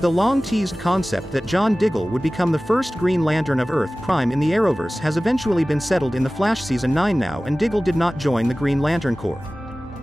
The long-teased concept that John Diggle would become the first Green Lantern of Earth Prime in the Arrowverse has eventually been settled in The Flash Season 9 now and Diggle did not join the Green Lantern Corps.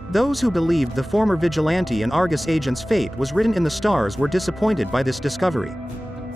Those who believed the former vigilante and Argus agent's fate was written in the stars were disappointed by this discovery.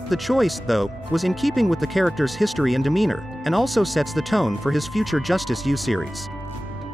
The choice, though, was in keeping with the character's history and demeanor, and also sets the tone for his future Justice U series.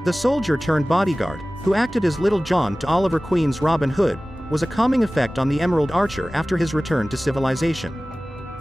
The soldier turned bodyguard, who acted as Little John to Oliver Queen's Robin Hood, was a calming effect on the Emerald Archer after his return to civilization.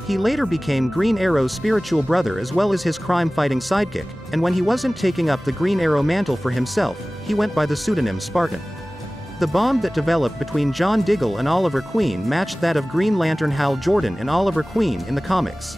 He later became Green Arrow's spiritual brother as well as his crime-fighting sidekick, and when he wasn't taking up the Green Arrow mantle for himself, he went by the pseudonym Spartan. The bond that developed between John Diggle and Oliver Queen matched that of Green Lantern Hal Jordan and Oliver Queen in the comics.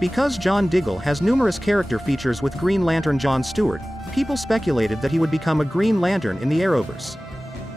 Because John Diggle has numerous character features with Green Lantern John Stewart, people speculated that he would become a Green Lantern in the Arrowverse.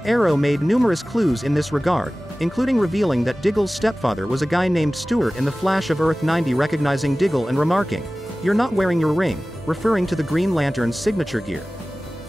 Arrow made numerous clues in this regard, including revealing that Diggle's stepfather was a guy named Stewart in the Flash of Earth 90 recognizing Diggle and remarking, You're not wearing your ring, referring to the Green Lantern's signature gear.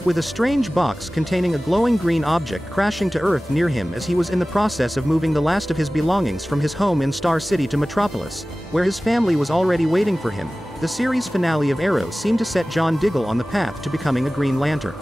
With a strange box containing a glowing green object crashing to Earth near him as he was in the process of moving the last of his belongings from his home in Star City to Metropolis, where his family was already waiting for him, the series finale of Arrow seemed to set John Diggle on the path to becoming a Green Lantern.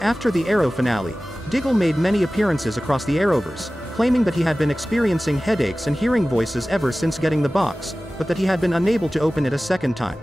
After the Arrow finale, Diggle made many appearances across the Arrowverse, claiming that he had been experiencing headaches and hearing voices ever since getting the box, but that he had been unable to open it a second time.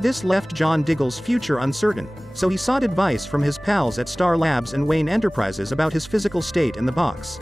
This left John Diggle's future uncertain, so he sought advice from his pals at Star Labs and Wayne Enterprises about his physical state in the box.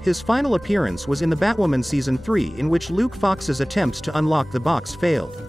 His final appearance was in the Batwoman Season 3 in which Luke Fox's attempts to unlock the box failed.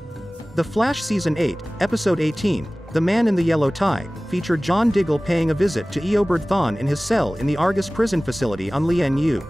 The Flash Season 8, Episode 18, The Man in the Yellow Tie, featured John Diggle paying a visit to Eobard Thawne in his cell in the Argus prison facility on Lian Yu.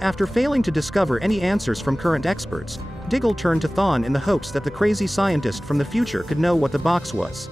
After failing to discover any answers from current experts, Diggle turned to Thawne in the hopes that the crazy scientist from the future could know what the box was.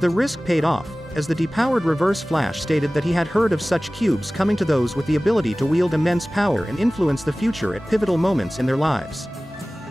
The risk paid off, as the depowered Reverse Flash stated that he had heard of such cubes coming to those with the ability to wield immense power and influence the future at pivotal moments in their lives.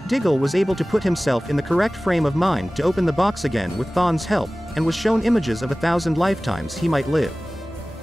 Diggle was able to put himself in the correct frame of mind to open the box again with Thawne's help, and was shown images of a thousand lifetimes he might live.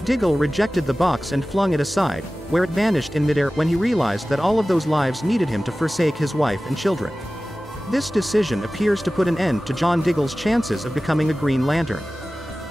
Diggle rejected the box and flung it aside, where it vanished in midair when he realized that all of those lives needed him to forsake his wife and children. This decision appears to put an end to John Diggle's chances of becoming a Green Lantern.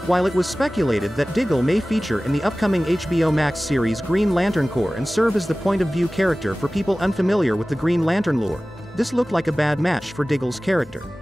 While it was speculated that Diggle may feature in the upcoming HBO Max series Green Lantern Corps and serve as the point of view character for people unfamiliar with the Green Lantern lore, this looked like a bad match for Diggle's character.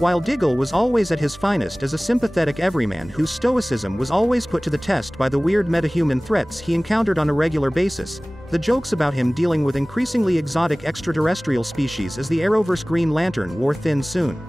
While Diggle was always at his finest as a sympathetic everyman whose stoicism was always put to the test by the weird metahuman threats he encountered on a regular basis, the jokes about him dealing with increasingly exotic extraterrestrial species as the Arrowverse Green Lantern wore thin soon.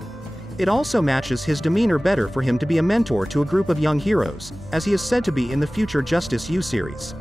It also matches his demeanor better for him to be a mentor to a group of young heroes, as he is said to be in the future Justice U series.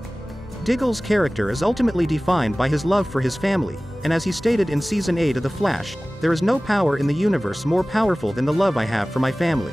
Diggle's character is ultimately defined by his love for his family, and as he stated in Season 8 of The Flash, there is no power in the universe more powerful than the love I have for my family.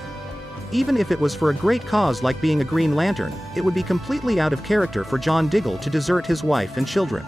Even if it was for a great cause like being a Green Lantern, it would be completely out of character for John Diggle to desert his wife and children.